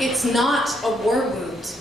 It's not a war wound.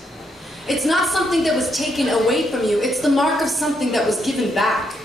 It's not something that was taken away from you. It's the mark of something that was given back.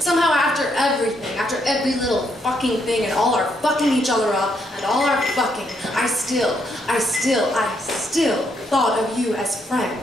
Somehow after everything, after every little fucking thing and all our fucking each other up and all our fucking, I still, I still, I still thought of you as friend,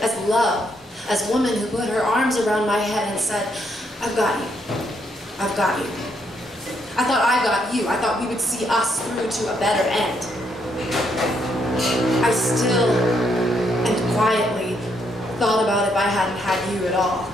as love, as woman who put her arms around my head and said, I've got you. I've got you. I thought I got you. I thought we would see us through to a better end. I still and quietly thought about if I hadn't had you at all.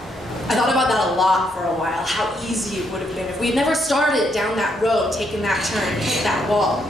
I thought about that a lot for a while, how easy it would have been if we had never started down that road, taken that turn, hit that wall.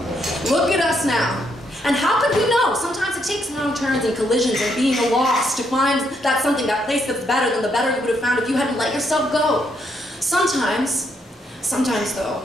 Look at us now. And how could we know? Sometimes it takes long turns and collisions and being lost to find that something, that place that's better than the better you would have found if you hadn't let yourself go. Sometimes, sometimes though,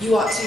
you ought to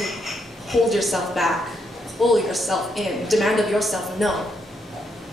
hold yourself back, pull yourself in, demand of yourself, no,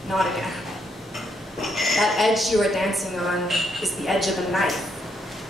not again. That edge you are dancing on is the edge of a knife.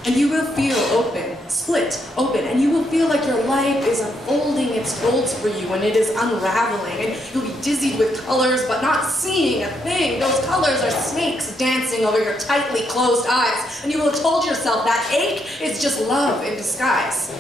And you will feel open, split open, and you will feel like your life is unfolding its folds for you and it is unraveling. And you'll be dizzied with colors, but not seeing a thing. Those colors are snakes dancing over your tightly closed eyes. And you will have told yourself that ache is just love in disguise.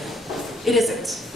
It isn't.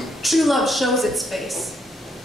True love shows its face,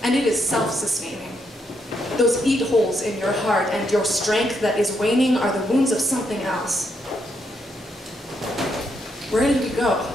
and it is self-sustaining. Those eat holes in your heart and your strength that is waning are the wounds of something else. Where did we go?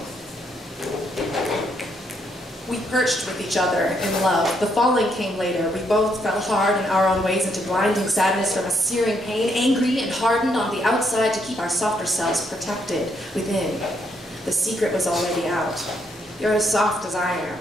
We perched with each other in love. The falling came later. We both fell hard in our own ways into blinding sadness from a searing pain, angry and hardened on the outside to keep our softer selves protected within. The secret was already out. You're as soft as iron.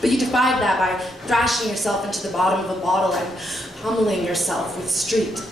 But you defied that by thrashing yourself into the bottom of a bottle and pummeling yourself with street.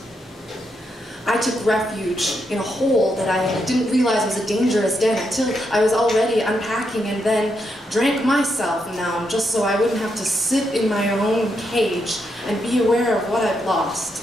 I took refuge in a hole that I didn't realize was a dangerous den until I was already unpacking and then drank myself numb just so I wouldn't have to sit in my own cage and be aware of what I've lost.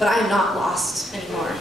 But I am not lost anymore.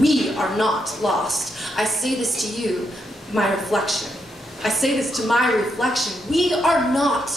We are not lost. I say this to you, my reflection. I say this to my reflection. We are not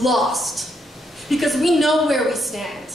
lost because we know where we stand.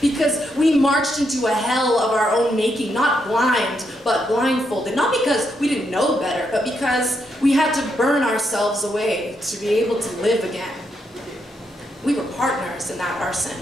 Because we marched into a hell of our own making, not blind, but blindfolded. Not because we didn't know better, but because we had to burn ourselves away to be able to live again. We were partners in that arson.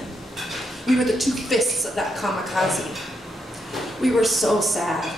We were the two fists of that kamikaze. We were so sad.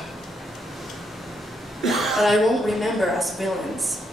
I won't remember us villains.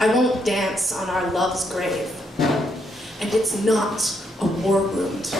I won't dance on our love's grave. And it's not a war wound.